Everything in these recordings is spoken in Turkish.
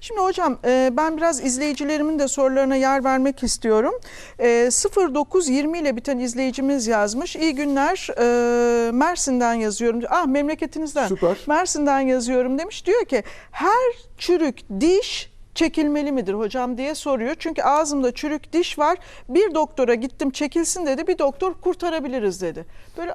Şimdi hocam e, ben biraz izleyicilerimin de sorularına yer vermek istiyorum. E, 0920 ile biten izleyicimiz yazmış. İyi günler e, Mersin'den yazıyorum. Ah memleketinizden. Süper. Mersin'den yazıyorum demiş. Diyor ki her çürük diş çekilmeli midir hocam diye soruyor. Çünkü ağzımda çürük diş var. Bir doktora gittim çekilsin dedi. Bir doktor kurtarabiliriz dedi. Böyle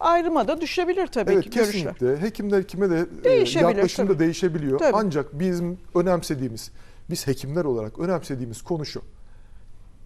ayrıma da düşebilir tabii Evet ki görüşler. kesinlikle. Hekimler hekime de e, Değişebilir, yaklaşım da tabii. değişebiliyor. Tabii. Ancak bizim önemsediğimiz, biz hekimler olarak önemsediğimiz konu şu.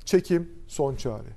Çekim son çare.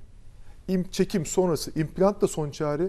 İm, çekim sonrası implant da son çare.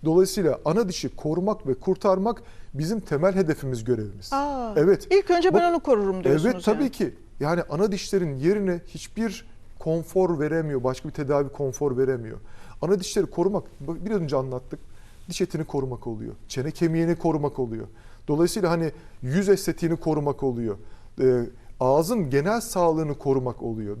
Dolayısıyla ana dişi korumak ve kurtarmak bizim temel hedefimiz, görevimiz. Aa, Evet. İlk önce ben onu korurum diyorsunuz. Evet tabii yani. ki. Yani ana dişlerin yerine hiçbir konfor veremiyor. Başka bir tedavi konfor veremiyor. Ana dişleri korumak, biraz önce anlattık. Diş etini korumak oluyor. Çene kemiğini korumak oluyor. Dolayısıyla hani yüz estetiğini korumak oluyor. Ee, ağzın genel sağlığını korumak oluyor.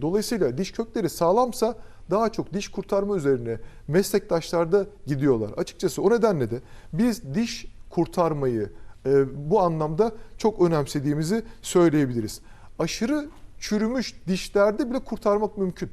Dolayısıyla diş kökleri sağlamsa daha çok diş kurtarma üzerine meslektaşlarda gidiyorlar. Açıkçası o nedenle de biz diş kurtarmayı e, bu anlamda çok önemsediğimizi söyleyebiliriz. Aşırı çürümüş dişlerde bile kurtarmak mümkün.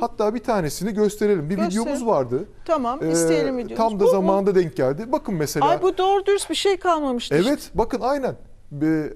Hatta bir tanesini gösterelim. Bir Gösterin. videomuz vardı. Tamam Ee, isteyelim videomuzu. Tam da Bu mu? zamanında denk geldi. Bakın mesela. Ay bu doğru dürüst bir şey kalmamıştı. Evet bakın aynen. Ee,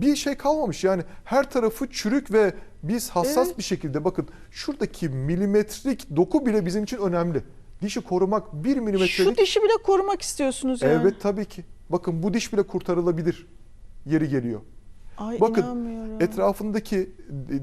Bir şey kalmamış yani her tarafı çürük ve biz hassas Evet. bir şekilde bakın şuradaki milimetrik doku bile bizim için önemli. Dişi korumak bir milimetrelik. Şu dişi bile korumak istiyorsunuz yani. Evet tabii ki. Bakın bu diş bile kurtarılabilir. Yeri geliyor. Ay Bakın. Etrafındaki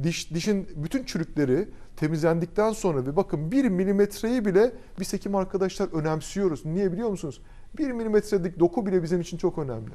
diş dişin bütün çürükleri temizlendikten sonra ve bakın bir milimetreyi bile biz hekim arkadaşlar önemsiyoruz. Niye biliyor musunuz? Bir milimetrelik doku bile bizim için çok önemli.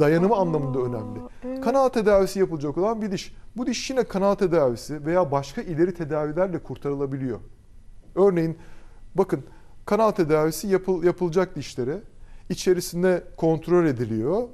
Dayanımı Aa, anlamında önemli. evet. Kanal tedavisi yapılacak olan bir diş. Bu diş yine kanal tedavisi veya başka ileri tedavilerle kurtarılabiliyor. Örneğin bakın kanal tedavisi yapıl, yapılacak dişlere içerisinde kontrol ediliyor.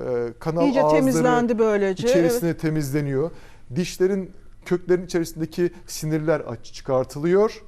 Ee, kanal İyice ağızları temizlendi böylece. içerisine temizleniyor. Dişlerin köklerin içerisindeki sinirler aç çıkartılıyor.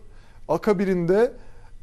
Akabirinde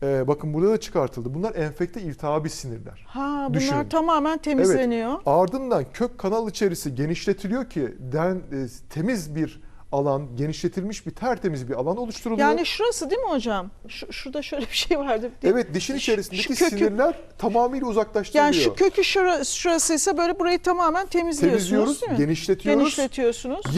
e, bakın burada da çıkartıldı. Bunlar enfekte iltihabi sinirler. Ha bunlar Düşünün. tamamen temizleniyor. Ardından kök kanal içerisi genişletiliyor ki den, e, temiz bir alan, genişletilmiş bir tertemiz bir alan oluşturuluyor. Yani şurası değil mi hocam? Şu, şurada şöyle bir şey vardı. evet dişin içerisindeki şu kökü- sinirler tamamıyla uzaklaştırılıyor. Yani şu kökü şura, şurasıysa böyle burayı tamamen temizliyorsunuz temizliyoruz, değil mi? genişletiyoruz. Genişletiyorsunuz.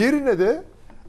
Yerine de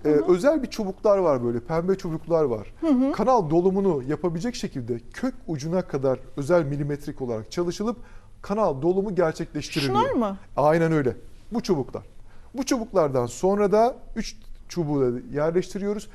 e, özel bir çubuklar var böyle pembe çubuklar var. Kanal dolumunu yapabilecek şekilde kök ucuna kadar özel milimetrik olarak çalışılıp kanal dolumu gerçekleştiriliyor. Şunlar mı? Aynen öyle. Bu çubuklar. Bu çubuklardan sonra da 3 çubuğu da yerleştiriyoruz.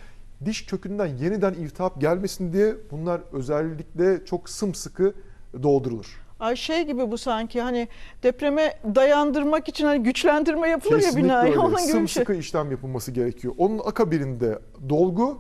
Diş kökünden yeniden iltihap gelmesin diye bunlar özellikle çok sımsıkı doldurulur. Ay şey gibi bu sanki hani depreme dayandırmak için hani güçlendirme yapılır ya Kesinlikle binaya. öyle. Onun gibi bir şey. Sımsıkı işlem yapılması gerekiyor. Onun akabirinde dolgu,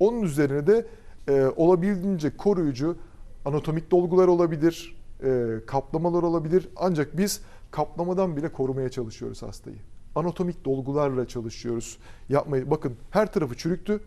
onun üzerine de e, olabildiğince koruyucu anatomik dolgular olabilir, e, kaplamalar olabilir. Ancak biz kaplamadan bile korumaya çalışıyoruz hastayı. Anatomik dolgularla çalışıyoruz. Yapmayı bakın her tarafı çürüktü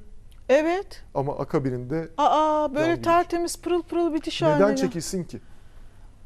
Evet. ama akabirinde Aa böyle Yan tertemiz pırıl pırıl bir diş neden haline. çekilsin ki?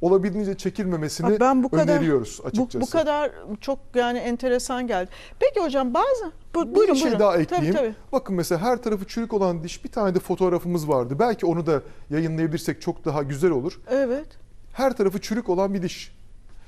Olabildiğince çekilmemesini ben bu kadar- öneriyoruz Bu, açıkçası. bu kadar çok yani enteresan geldi. Peki hocam bazı bu, Bir buyurun şey buyurun. daha Tabii, ekleyeyim. tabii. Bakın mesela her tarafı çürük olan diş bir tane de fotoğrafımız vardı. Belki onu da yayınlayabilirsek çok daha güzel olur. Evet. Her tarafı çürük olan bir diş.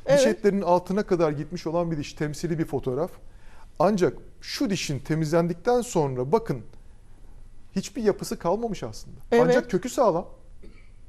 Diş Evet. etlerinin altına kadar gitmiş olan bir diş. Temsili bir fotoğraf. Ancak şu dişin temizlendikten sonra bakın hiçbir yapısı kalmamış aslında. Evet. Ancak kökü sağlam.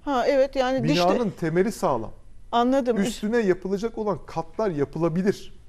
Ha evet yani dişte Binanın temeli sağlam. anladım. Üstüne yapılacak olan katlar yapılabilir.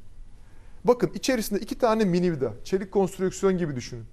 Bakın içerisinde iki tane mini vida, çelik konstrüksiyon gibi düşünün.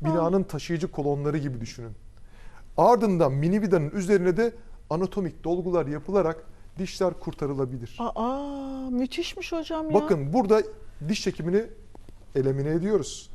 Binanın taşıyıcı kolonları gibi düşünün. Ardından mini vidanın üzerine de anatomik dolgular yapılarak dişler kurtarılabilir. Aa müthişmiş hocam ya. Bakın burada diş çekimini elimine ediyoruz.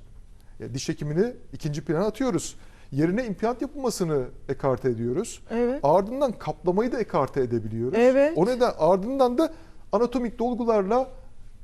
Ya diş çekimini ikinci plana atıyoruz. Yerine implant yapılmasını ekarte ediyoruz. Evet. Ardından kaplamayı da ekarte edebiliyoruz. Evet. O neden ardından da anatomik dolgularla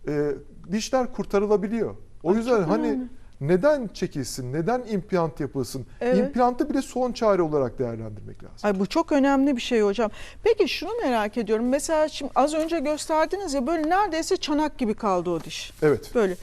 e, dişler kurtarılabiliyor. O Ay, yüzden hani önemli. Neden çekilsin? Neden implant yapılsın? Evet. İmplantı bile son çare olarak değerlendirmek lazım. Ay bu çok önemli bir şey hocam. Peki şunu merak ediyorum. Mesela şimdi az önce gösterdiniz ya böyle neredeyse çanak gibi kaldı o diş. Evet. Böyle.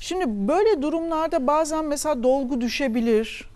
Şimdi böyle durumlarda bazen mesela dolgu düşebilir.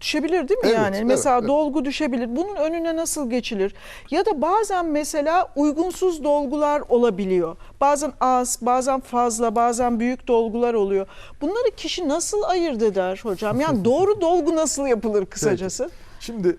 Düşebilir değil mi Evet, yani? evet, mesela evet. dolgu düşebilir. Bunun önüne nasıl geçilir? Ya da bazen mesela uygunsuz dolgular olabiliyor. Bazen az, bazen fazla, bazen büyük dolgular oluyor. Bunları kişi nasıl ayırt eder hocam? Yani doğru dolgu nasıl yapılır kısacası? Şimdi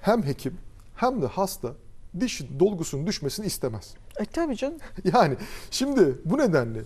hem hekim hem de hasta diş dolgusunun düşmesini istemez. E tabii canım. Yani şimdi bu nedenle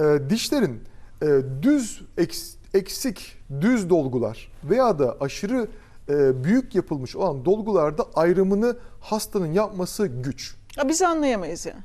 e, dişlerin e, düz eks- eksik düz dolgular veya da aşırı e, büyük yapılmış olan dolgularda ayrımını hastanın yapması güç. Ya biz anlayamayız yani.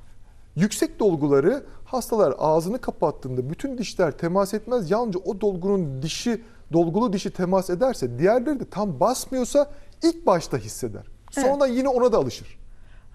Yüksek dolguları hastalar ağzını kapattığında bütün dişler temas etmez. Yalnızca o dolgunun dişi dolgulu dişi temas ederse diğerleri de tam basmıyorsa ilk başta hisseder. Sonradan yine ona da alışır.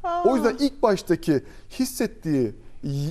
Ha. O yüzden ilk baştaki hissettiği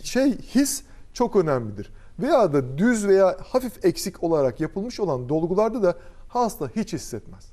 şey his çok önemlidir. Veya da düz veya hafif eksik olarak yapılmış olan dolgularda da hasta hiç hissetmez.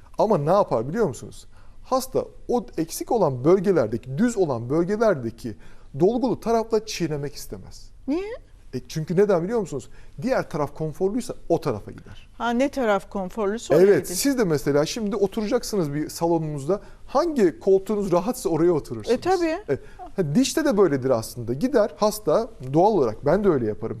Ama ne yapar biliyor musunuz? Hasta o eksik olan bölgelerdeki, düz olan bölgelerdeki dolgulu tarafla çiğnemek istemez. Niye? E çünkü neden biliyor musunuz? Diğer taraf konforluysa o tarafa gider. Ha ne taraf konforluysa oraya Evet, gidin. siz de mesela şimdi oturacaksınız bir salonunuzda. Hangi koltuğunuz rahatsa oraya oturursunuz. E, tabii. Ha, Dişte de böyledir aslında. Gider hasta doğal olarak ben de öyle yaparım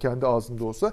kendi ağzımda olsa.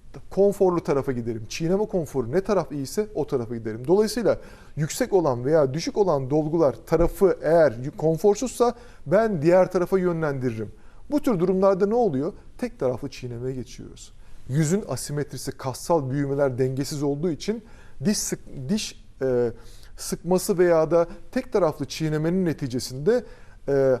Konforlu tarafa giderim. Çiğneme konforu ne taraf iyiyse o tarafa giderim. Dolayısıyla yüksek olan veya düşük olan dolgular tarafı eğer konforsuzsa ben diğer tarafa yönlendiririm. Bu tür durumlarda ne oluyor? Tek taraflı çiğnemeye geçiyoruz. Yüzün asimetrisi, kassal büyümeler dengesiz olduğu için diş sık, diş e, sıkması veya da tek taraflı çiğnemenin neticesinde e,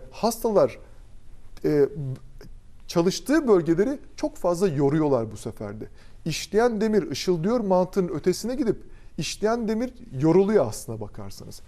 hastalar e, çalıştığı bölgeleri çok fazla yoruyorlar bu seferde. İşleyen demir ışıldıyor mantığın ötesine gidip işleyen demir yoruluyor aslına bakarsanız.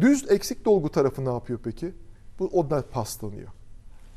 Düz eksik dolgu tarafı ne yapıyor peki? Bu ondan paslanıyor.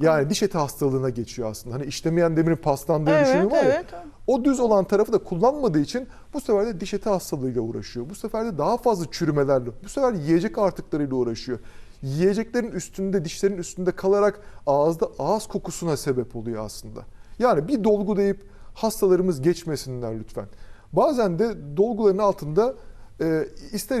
Yani diş eti hastalığına geçiyor aslında. Hani işlemeyen demirin paslandığı Evet, düşünümü var ya. evet. O düz olan tarafı da kullanmadığı için bu sefer de diş eti hastalığıyla uğraşıyor. Bu sefer de daha fazla çürümelerle, bu sefer yiyecek artıklarıyla uğraşıyor. Yiyeceklerin üstünde, dişlerin üstünde kalarak ağızda ağız kokusuna sebep oluyor aslında. Yani bir dolgu deyip hastalarımız geçmesinler lütfen. Bazen de dolguların altında e, ister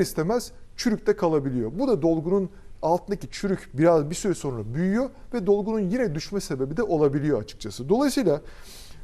istemez çürük de kalabiliyor. Bu da dolgunun altındaki çürük biraz bir süre sonra büyüyor ve dolgunun yine düşme sebebi de olabiliyor açıkçası. Dolayısıyla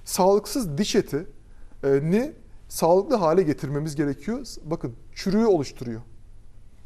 sağlıksız diş eti e, ni sağlıklı hale getirmemiz gerekiyor. Bakın çürüğü oluşturuyor.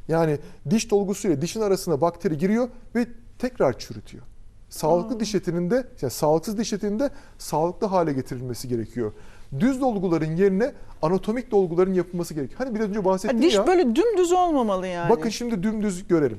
Yani diş dolgusuyla dişin arasına bakteri giriyor ve tekrar çürütüyor. Sağlıklı diş etinin de, yani sağlıksız diş etinin de sağlıklı hale getirilmesi gerekiyor. Düz dolguların yerine anatomik dolguların yapılması gerekiyor. Hani biraz önce Ha, bahsettim diş ya. böyle dümdüz olmamalı yani. Bakın şimdi dümdüz görelim.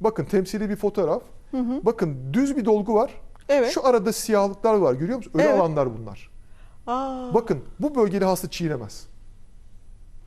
Bakın temsili bir fotoğraf. Bakın düz bir dolgu var. Evet. Şu arada siyahlıklar var görüyor musun? Ölü Evet. alanlar bunlar. Aa, Bakın bu bölgeli hasta çiğnemez.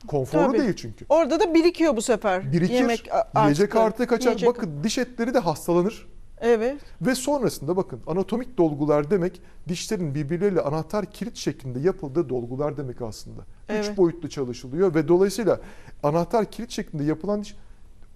Konforlu Tabii. değil çünkü. orada da birikiyor bu sefer. Birikir, Yemek yiyecek artıkları. artı kaçar. Yiyecek- Bakın diş etleri de hastalanır. Evet. Ve sonrasında bakın anatomik dolgular demek dişlerin birbirleriyle anahtar kilit şeklinde yapıldığı dolgular demek aslında. Evet. Üç boyutlu çalışılıyor ve dolayısıyla anahtar kilit şeklinde yapılan diş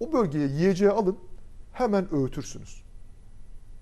o bölgeye yiyeceği alın hemen öğütürsünüz.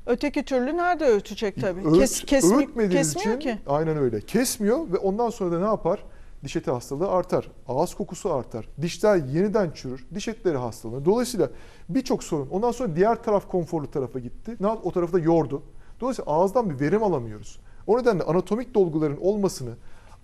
Öteki türlü nerede ötecek tabii? Öğüt- Kes, kesmi- kesmiyor için ki. aynen öyle. Kesmiyor ve ondan sonra da ne yapar? Diş eti hastalığı artar. Ağız kokusu artar. Dişler yeniden çürür. Diş etleri hastalanır. Dolayısıyla birçok sorun. Ondan sonra diğer taraf konforlu tarafa gitti. Ne? O tarafı da yordu. Dolayısıyla ağızdan bir verim alamıyoruz. O nedenle anatomik dolguların olmasını,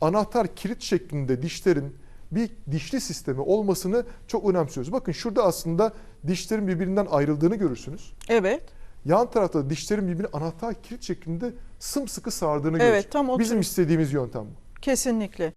anahtar kilit şeklinde dişlerin bir dişli sistemi olmasını çok önemsiyoruz. Bakın şurada aslında dişlerin birbirinden ayrıldığını görürsünüz. Evet. Yan tarafta dişlerin birbirini anahtar kilit şeklinde sımsıkı sardığını Evet, görürsünüz. tam o Bizim istediğimiz yöntem bu. Kesinlikle.